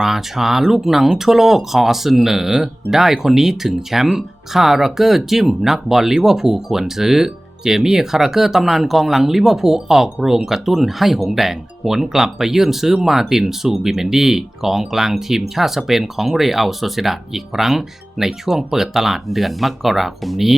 ราชาลูกหนังทั่วโลกขอเสนอ ได้คนนี้ถึงแชมป์คาราเกอร์จิ้มนักบอลลิเวอร์พูลควรซื้อ เจมี่คาราเกอร์ตำนานกองหลังลิเวอร์พูลออกโรงกระตุ้นให้หงแดง หวนกลับไปยื่นซื้อมาตินซูบิเมนดีกองกลางทีมชาติสเปนของเรอัลโซเซดาดอีกครั้ง ในช่วงเปิดตลาดเดือนมกราคมนี้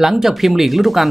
หลังจากพิมพ์ลีกฤดูกาล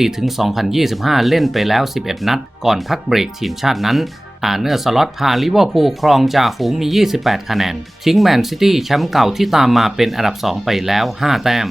2024-2025 เล่นไปแล้ว 11 นัด ก่อนพักเบรกทีมชาตินั้น อาร์เนอร์สล็อตพาลิเวอร์พูลครองจ่าฝูงมี 28 คะแนน ทิ้งแมนซิตี้แชมป์เก่าที่ตามมาเป็นอันดับ 2 ไปแล้ว 5 แต้ม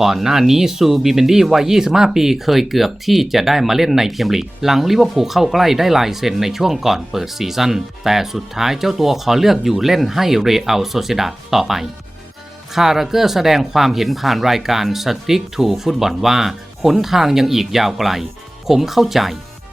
ก่อนหน้านี้ซูบิเบนดี้วัย 25 ปีเคยเกือบที่จะได้มาเล่นในพรีเมียร์ลีก หลังลิเวอร์พูลเข้าใกล้ได้ลายเซ็นในช่วงก่อนเปิดซีซั่น แต่สุดท้ายเจ้าตัวขอเลือกอยู่เล่นให้เรอัลโซเซดาต่อไปคาราเกอร์แสดงความเห็นผ่านรายการ Stick to ฟุตบอลว่าหนทางยังอีกยาวไกล ผมเข้าใจ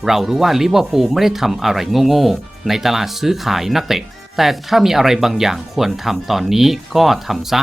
เรารู้ว่าลิเวอร์พูลไม่ได้ทำอะไรโง่ๆในตลาดซื้อขายนักเตะ แต่ถ้ามีอะไรบางอย่างควรทำตอนนี้ก็ทำซะ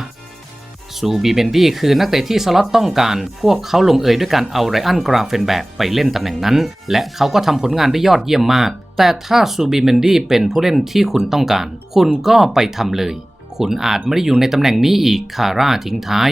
ซูบีเบนดี้คือนักเตะที่สล็อตต้องการ พวกเขาลงเอยด้วยการเอาไรอันกราเฟนแบกไปเล่นตำแหน่งนั้น และเขาก็ทำผลงานได้ยอดเยี่ยมมาก แต่ถ้าซูบีเบนดี้เป็นผู้เล่นที่คุณต้องการ คุณก็ไปทำเลย คุณอาจไม่ได้อยู่ในตำแหน่งนี้อีกคาร่าทิ้งท้าย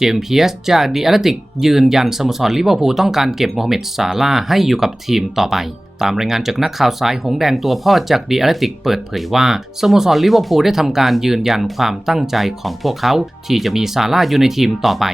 จมส์เพียสจากดีแอตติกยืนยันสโมสรลิเวอร์พูลต้องการเก็บโมฮัมเหม็ดซาลาให้อยู่กับทีมต่อไป ตามรายงานจากนักข่าวสายหงแดงตัวพ่อจากดีแอตติกเปิดเผยว่าสโมสรลิเวอร์พูลได้ทำการยืนยันความตั้งใจของพวกเขา ที่จะมีซาลาอยู่ในทีมต่อไป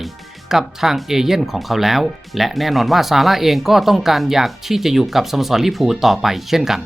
กับทางเอเย่นของเขาแล้ว และแน่นอนว่าซาลาเองก็ต้องการอยากที่จะอยู่กับสโมสรลิเวอร์พูลต่อไปเช่นกัน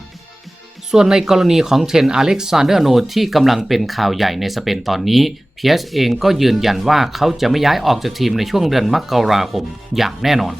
ส่วนในกรณีของเทนอเล็กซานเดอร์โนที่กำลังเป็นข่าวใหญ่ในสเปนตอนนี้เพียสเองก็ยืนยันว่าเขาจะไม่ย้ายออกจากทีมในช่วงเดือนมกราคมอย่างแน่นอน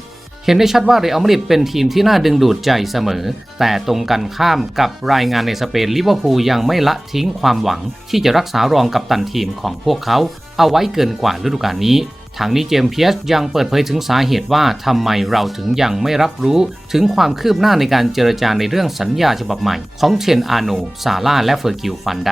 เห็นได้ชัดว่าเรอัลมาดริดเป็นทีมที่น่าดึงดูดใจเสมอ แต่ตรงกันข้ามกับรายงานในสเปนลิเวอร์พูลยังไม่ละทิ้งความหวัง ที่จะรักษารองกับตันทีมของพวกเขาเอาไว้เกินกว่าฤดูกาลนี้ ทางนี้เจมส์เพียสยังเปิดเผยถึงสาเหตุว่าทำไมเราถึงยังไม่รับรู้ถึงความคืบหน้าในการเจรจาในเรื่องสัญญาฉบับใหม่ ของเทนอาโน ซาร่าและเฟอร์กิลฟันได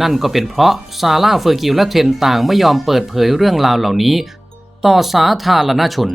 นั่นก็เป็นเพราะซาร่าเฟอร์กิลและเทนต่างไม่ยอมเปิดเผยเรื่องราวเหล่านี้ ต่อสาธารณชน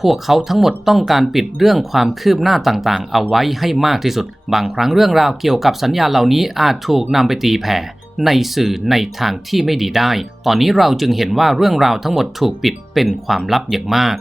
พวกเขาทั้งหมดต้องการปิดเรื่องความคืบหน้าต่างๆ เอาไว้ให้มากที่สุด บางครั้งเรื่องราวเกี่ยวกับสัญญาเหล่านี้อาจถูกนำไปตีแผ่ ในสื่อในทางที่ไม่ดีได้ ตอนนี้เราจึงเห็นว่าเรื่องราวทั้งหมดถูกปิดเป็นความลับอย่างมาก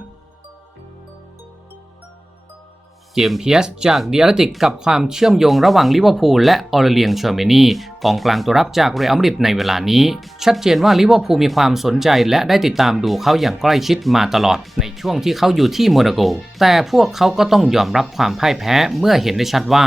เจมส์เพียสจากเดียร์ติกกับความเชื่อมโยงระหว่างลิเวอร์พูลและออร์เลียงเชอร์เมนีกองกลางตัวรับจากเรอัลมาดริดในเวลานี้ ชัดเจนว่าลิเวอร์พูลมีความสนใจและได้ติดตามดูเขาอย่างใกล้ชิดมาตลอดในช่วงที่เขาอยู่ที่โมนาโก แต่พวกเขาก็ต้องยอมรับความพ่ายแพ้เมื่อเห็นได้ชัดว่า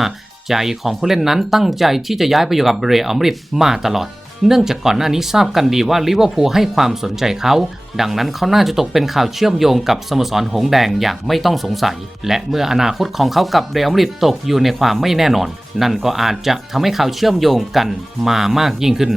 ใจของผู้เล่นนั้นตั้งใจที่จะย้ายไปอยู่กับเรอัลมาดริดมาตลอด เนื่องจากก่อนหน้านี้ทราบกันดีว่าลิเวอร์พูลให้ความสนใจเขา ดังนั้นเขาน่าจะตกเป็นข่าวเชื่อมโยงกับสโมสรหงแดงอย่างไม่ต้องสงสัย และเมื่ออนาคตของเขากับเรอัลมาดริดตกอยู่ในความไม่แน่นอน นั่นก็อาจจะทำให้ข่าวเชื่อมโยงกันมามากยิ่งขึ้น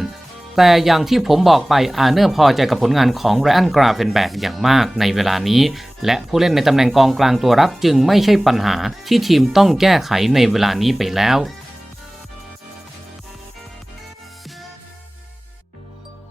แต่อย่างที่ผมบอกไปอาเนอร์พอใจกับผลงานของไรอันกราเฟนแบกอย่างมากในเวลานี้ และผู้เล่นในตำแหน่งกองกลางตัวรับจึงไม่ใช่ปัญหาที่ทีมต้องแก้ไขในเวลานี้ไปแล้ว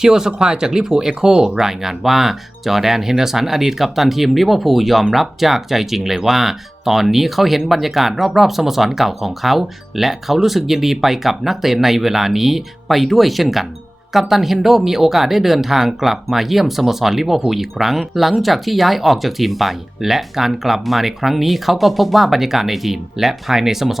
คิวสควายจากลิพูเอโครายงานว่า จอแดนเฮนเดอร์สันอดีตกัปตันทีมลิเวอร์พูลยอมรับจากใจจริงเลยว่า ตอนนี้เขาเห็นบรรยากาศรอบๆสโมสรเก่าของเขา และเขารู้สึกยินดีไปกับนักเตะในเวลานี้ไปด้วยเช่นกัน กัปตันเฮนโดมีโอกาสได้เดินทางกลับมาเยี่ยมสโมสรลิเวอร์พูลอีกครั้ง หลังจากที่ย้ายออกจากทีมไป และการกลับมาในครั้งนี้เขาก็พบว่าบรรยากาศในทีม และภายในสโมส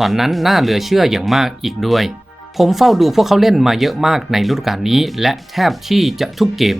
รนนั้นน่าเหลือเชื่ออย่างมากอีกด้วย ผมเฝ้าดูพวกเขาเล่นมาเยอะมากในฤดูกาลนี้ และแทบที่จะทุกเกม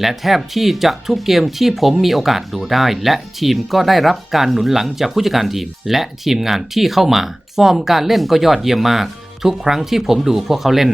และแทบที่จะทุกเกมที่ผมมีโอกาสดูได้ และทีมก็ได้รับการหนุนหลังจากผู้จัดการทีม และทีมงานที่เข้ามา ฟอร์มการเล่นก็ยอดเยี่ยมมากทุกครั้งที่ผมดูพวกเขาเล่น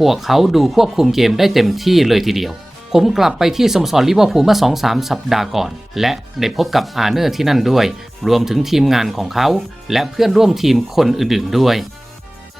พวกเขาดูควบคุมเกมได้เต็มที่เลยทีเดียว ผมกลับไปที่สโมสรลิเวอร์พูลเมื่อ 2-3 สัปดาห์ก่อน และได้พบกับอาร์เนอร์ที่นั่นด้วย รวมถึงทีมงานของเขา และเพื่อนร่วมทีมคนอื่นๆด้วย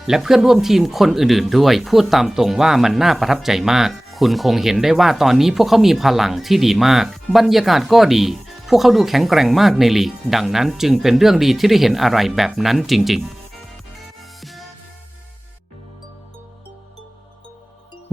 และเพื่อนร่วมทีมคนอื่นๆด้วย พูดตามตรงว่ามันน่าประทับใจมาก คุณคงเห็นได้ว่าตอนนี้พวกเขามีพลังที่ดีมาก บรรยากาศก็ดี พวกเขาดูแข็งแกร่งมากในลีก ดังนั้นจึงเป็นเรื่องดีที่ได้เห็นอะไรแบบนั้นจริง ๆ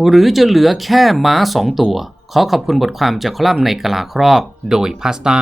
หรือจะเหลือแค่ม้าสองตัว ขอขอบคุณบทความจากคอลัมน์ในกลาครอบโดยพาสต้า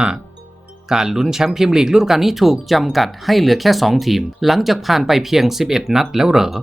การลุ้นแชมป์พรีเมียร์ลีกฤดูกาลนี้ถูกจำกัดให้เหลือแค่ 2 ทีม หลังจากผ่านไปเพียง 11 นัดแล้วเหรอ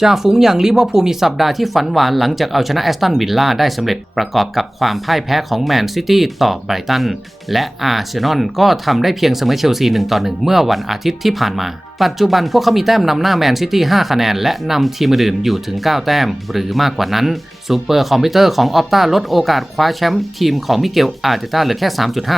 จ่าฝูงอย่างลิเวอร์พูลมีสัปดาห์ที่ฝันหวานหลังจากเอาชนะแอสตันวิลล่าได้สำเร็จประกอบกับความพ่ายแพ้ของแมนซิตี้ต่อไบรตันและอาร์เซนอลก็ทำได้เพียงเสมอเชลซี1ต่อ1เมื่อวันอาทิตย์ที่ผ่านมา ปัจจุบันพวกเขามีแต้มนำหน้าแมนซิตี้ 5 คะแนน และนำทีมอื่นอยู่ถึง 9 แต้ม หรือมากกว่านั้นซูเปอร์คอมพิวเตอร์ของออปตาลดโอกาสคว้าแชมป์ทีมของมิเกลอาร์เตต้าเหลือแค่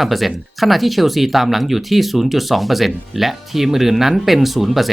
3.5%ขณะที่เชลซีตามหลังอยู่ที่ 0.2%และทีมอื่นนั้นเป็น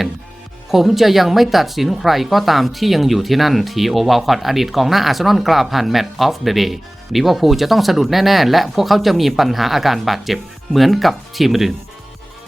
0%ผมจะยังไม่ตัดสินใครก็ตามที่ยังอยู่ที่นั่น ทีโอวาลคอตอดีตกองหน้าอาร์เซนอลกล่าวผ่านแมตช์ออฟเดอะเดย์ลิเวอร์พูลจะต้องสะดุดแน่ ๆ และพวกเขาจะมีปัญหาอาการบาดเจ็บเหมือนกับทีมอื่น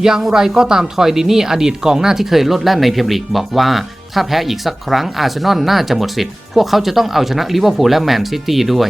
อย่างไรก็ตามทอยดินี่อดีตกองหน้าที่เคยลดแล่นในพรีเมียร์ลีกบอกว่า ถ้าแพ้อีกสักครั้งอาร์เซนอลน่าจะหมดสิทธิ์ พวกเขาจะต้องเอาชนะลิเวอร์พูลและแมนซิตี้ด้วย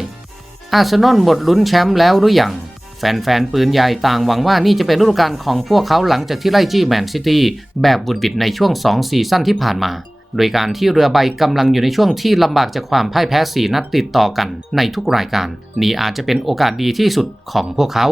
อาร์เซนอลหมดลุ้นแชมป์แล้วหรือยังแฟนๆ ปืนใหญ่ต่างหวังว่านี่จะเป็นฤดูกาลของพวกเขาหลังจากที่ไล่จี้แมนซิตี้แบบบุดบิดในช่วง 2 ซีซั่นที่ผ่านมา โดยการที่เรือใบกำลังอยู่ในช่วงที่ลำบากจากความพ่ายแพ้4นัดติดต่อกันในทุกรายการ นี่อาจจะเป็นโอกาสดีที่สุดของพวกเขา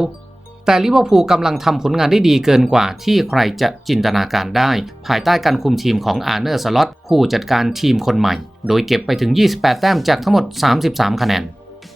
แต่ลิเวอร์พูลกำลังทำผลงานได้ดีเกินกว่าที่ใครจะจินตนาการได้ ภายใต้การคุมทีมของอาร์เนอร์สล็อตผู้จัดการทีมคนใหม่ โดยเก็บไปถึง 28 แต้มจากทั้งหมด 33 คะแนน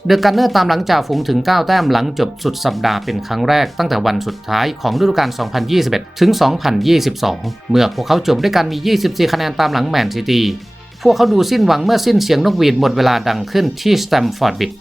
เดอะกันเนอร์ตามหลังจากฝูงถึง 9 แต้มหลังจบสุดสัปดาห์เป็นครั้งแรกตั้งแต่วันสุดท้ายของฤดูกาล 2021 ถึง 2022 เมื่อพวกเขาจบด้วยการมี 24 คะแนนตามหลังแมนซิตี้พวกเขาดูสิ้นหวังเมื่อสิ้นเสียงนกหวีดหมดเวลาดังขึ้นที่สแตมฟอร์ดบิด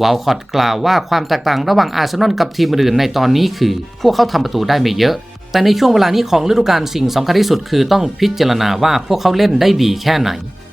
วอลคอตกล่าวว่าความแตกต่างระหว่างอาร์เซนอลกับทีมอื่นในตอนนี้คือ พวกเขาทำประตูได้ไม่เยอะ แต่ในช่วงเวลานี้ของฤดูกาลสิ่งสำคัญที่สุดคือต้องพิจารณาว่าพวกเขาเล่นได้ดีแค่ไหน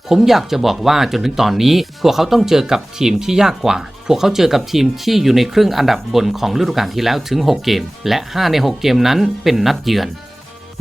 ผมอยากจะบอกว่าจนถึงตอนนี้ พวกเขาต้องเจอกับทีมที่ยากกว่า พวกเขาเจอกับทีมที่อยู่ในครึ่งอันดับบนของฤดูกาลที่แล้วถึง 6 เกม และ 5 ใน 6 เกมนั้นเป็นนัดเยือน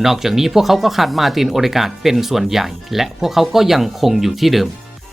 นอกจากนี้พวกเขาก็ขาดมาตินโอเดกาดเป็นส่วนใหญ่ และพวกเขาก็ยังคงอยู่ที่เดิม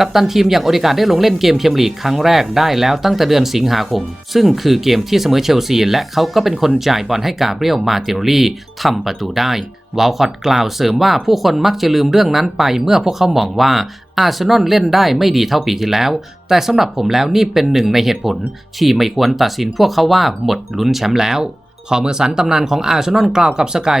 กัปตันทีมอย่างโอเดกาดได้ลงเล่นเกมเมียร์ลีกครั้งแรกได้แล้วตั้งแต่เดือนสิงหาคม ซึ่งคือเกมที่เสมอเชลซีและเขาก็เป็นคนจ่ายบอลให้กาเบรียลมาติโนลีทำประตูได้วอลคอตกล่าวเสริมว่าผู้คนมักจะลืมเรื่องนั้นไปเมื่อพวกเขามองว่าอาร์เซนอลเล่นได้ไม่ดีเท่าปีที่แล้ว แต่สำหรับผมแล้วนี่เป็นหนึ่งในเหตุผลที่ไม่ควรตัดสินพวกเขาว่าหมดลุ้นแชมป์แล้ว พอเมื่อสันตำนานของอาร์เซนอลกล่าวกับสกาย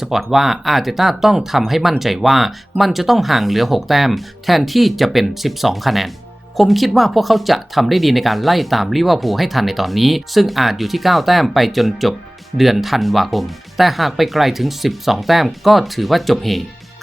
สปอร์ตว่าอาร์เตต้าต้องทำให้มั่นใจว่ามันจะต้องห่างเหลือ 6 แต้ม แทนที่จะเป็น 12 คะแนน ผมคิดว่าพวกเขาจะทำได้ดีในการไล่ตามลิเวอร์พูลให้ทันในตอนนี้ ซึ่งอาจอยู่ที่ 9 แต้มไปจนจบเดือนธันวาคม แต่หากไปไกลถึง 12 แต้มก็ถือว่าจบเฮ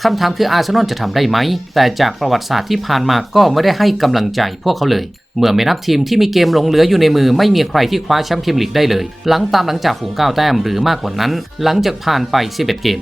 คำถามคืออาร์เซนอลจะทำได้ไหม แต่จากประวัติศาสตร์ที่ผ่านมาก็ไม่ได้ให้กำลังใจพวกเขาเลย เมื่อไม่นับทีมที่มีเกมหลงเหลืออยู่ในมือไม่มีใครที่คว้าแชมป์พรีเมียร์ลีกได้เลย หลังตามหลังจากฝูง9แต้มหรือมากกว่านั้น หลังจากผ่านไป 11 เกม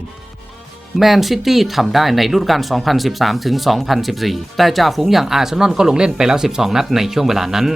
แมนซิตี้ทำได้ในฤดูกาล 2013 ถึง 2014 แต่จ่าฝูงอย่างอาร์เซนอลก็ลงเล่นไปแล้ว 12 นัดในช่วงเวลานั้น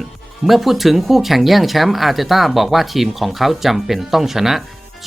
เมื่อพูดถึงคู่แข่งแย่งแชมป์อาร์เตต้าบอกว่าทีมของเขาจำเป็นต้องชนะ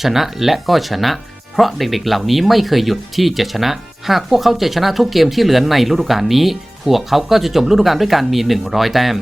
ชนะและก็ชนะ เพราะเด็กๆเหล่านี้ไม่เคยหยุดที่จะชนะ หากพวกเขาจะชนะทุกเกมที่เหลือในฤดูกาลนี้ พวกเขาก็จะจบฤดูกาลด้วยการมี 100 แต้ม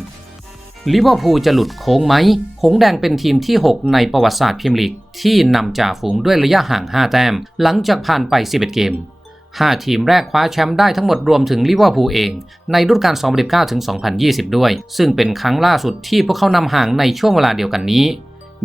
ลิเวอร์พูลจะหลุดโค้งไหม หงแดงเป็นทีมที่ 6 ในประวัติศาสตร์พรีเมียร์ลีกที่นำจ่าฝูงด้วยระยะห่าง 5 แต้ม หลังจากผ่านไป 11 เกม 5 ทีมแรกคว้าแชมป์ได้ทั้งหมดรวมถึงลิเวอร์พูลเอง ในฤดูกาล2019ถึง2020 ด้วย ซึ่งเป็นครั้งล่าสุดที่พวกเขานำห่างในช่วงเวลาเดียวกันนี้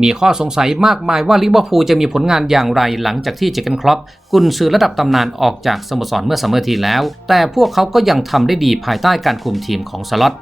มีข้อสงสัยมากมายว่าลิเวอร์พูลจะมีผลงานอย่างไรหลังจากที่เจเกนครอปกุนซือระดับตำนานออกจากสโมสรเมื่อซัมเมอร์ทีแล้ว แต่พวกเขาก็ยังทำได้ดีภายใต้การคุมทีมของสล็อต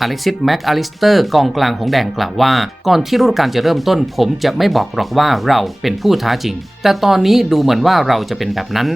อเล็กซิสแม็กอลิสเตอร์กองกลางหงแดงกล่าวว่า ก่อนที่ฤดูกาลจะเริ่มต้น ผมจะไม่บอกหรอกว่าเราเป็นผู้ท้าจริง แต่ตอนนี้ดูเหมือนว่าเราจะเป็นแบบนั้น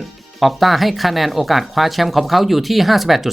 ออปตาให้คะแนนโอกาสคว้าแชมป์ของเขาอยู่ที่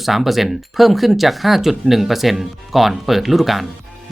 58.3%เพิ่มขึ้นจาก 5.1%ก่อนเปิดฤดูกาล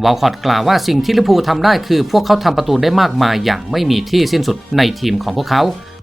วอลคอตกล่าวว่าสิ่งที่ลิเวอร์พูลทำได้คือพวกเขาทำประตูได้มากมายอย่างไม่มีที่สิ้นสุดในทีมของพวกเขา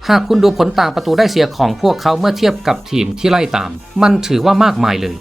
หากคุณดูผลต่างประตูได้เสียของพวกเขาเมื่อเทียบกับทีมที่ไล่ตาม มันถือว่ามากมายเลย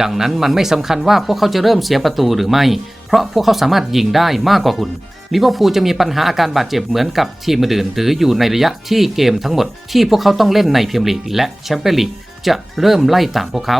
ดังนั้นมันไม่สำคัญว่าพวกเขาจะเริ่มเสียประตูหรือไม่ เพราะพวกเขาสามารถยิงได้มากกว่าคุณลิเวอร์พูลจะมีปัญหาอาการบาดเจ็บเหมือนกับทีมอื่นหรืออยู่ในระยะที่เกมทั้งหมดที่พวกเขาต้องเล่นในพรีเมียร์ลีกและแชมเปี้ยนลีกจะเริ่มไล่ตามพวกเขา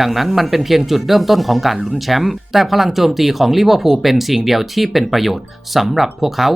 ดังนั้นมันเป็นเพียงจุดเริ่มต้นของการลุ้นแชมป์แต่พลังโจมตีของลิเวอร์พูลเป็นสิ่งเดียวที่เป็นประโยชน์สำหรับพวกเขา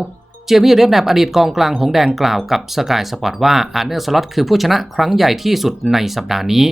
เจมี่เรดแนบอดีตกองกลางหงแดงกล่าวกับสกายสปอร์ตว่าอาร์เนอร์สล็อตคือผู้ชนะครั้งใหญ่ที่สุดในสัปดาห์นี้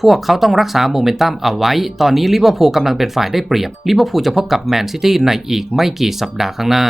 พวกเขาต้องรักษาโมเมนตัมเอาไว้ ตอนนี้ลิเวอร์พูลกำลังเป็นฝ่ายได้เปรียบลิเวอร์พูลจะพบกับแมนซิตี้ในอีกไม่กี่สัปดาห์ข้างหน้า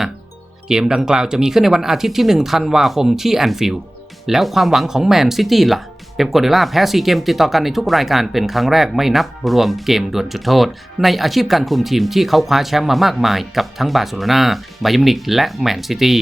เกมดังกล่าวจะมีขึ้นในวันอาทิตย์ที่ 1 ธันวาคมที่แอนฟิลด์แล้วความหวังของแมนซิตี้ล่ะ เป๊ปโกวาร์ดิล่าแพ้ 4 เกมติดต่อกันในทุกรายการเป็นครั้งแรกไม่นับรวมเกมดวลจุดโทษ ในอาชีพการคุมทีมที่เขาคว้าแชมป์มามากมายกับทั้งบาร์เซโลนาไบายิมิวนิกและแมนซิตี้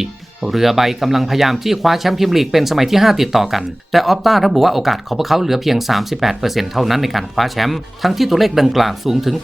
เรือใบกำลังพยายามที่คว้าแชมป์พรีเมียร์ลีกเป็นสมัยที่ 5 ติดต่อกัน แต่ออฟตาระบุว่าโอกาสของพวกเขาเหลือเพียง 38%เท่านั้นในการคว้าแชมป์ ทั้งที่ตัวเลขดังกล่าวสูงถึง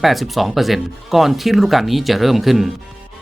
82%ก่อนที่ฤดูกาลนี้จะเริ่มขึ้น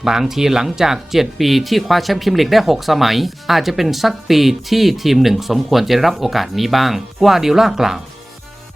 บางทีหลังจาก 7 ปีที่คว้าแชมป์พรีเมียร์ลีกได้ 6 สมัย อาจจะเป็นสักปีที่ทีมหนึ่งสมควรจะได้รับโอกาสนี้บ้างกว่าดิโอล่ากล่าว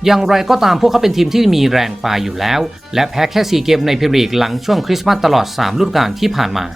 อย่างไรก็ตามพวกเขาเป็นทีมที่มีแรงปลายอยู่แล้ว และแพ้แค่ 4 เกมในพรีเมียร์ลีกหลังช่วงคริสต์มาสตลอด 3 ฤดูกาลที่ผ่านมา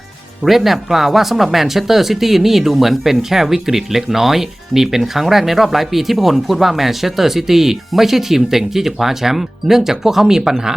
เรดแนบกล่าวว่าสำหรับแมนเชสเตอร์ซิตี้นี่ดูเหมือนเป็นแค่วิกฤตเล็กน้อย นี่เป็นครั้งแรกในรอบหลายปีที่ผู้คนพูดว่าแมนเชสเตอร์ซิตี้ไม่ใช่ทีมเต็งที่จะคว้าแชมป์เนื่องจากพวกเขามีปัญหา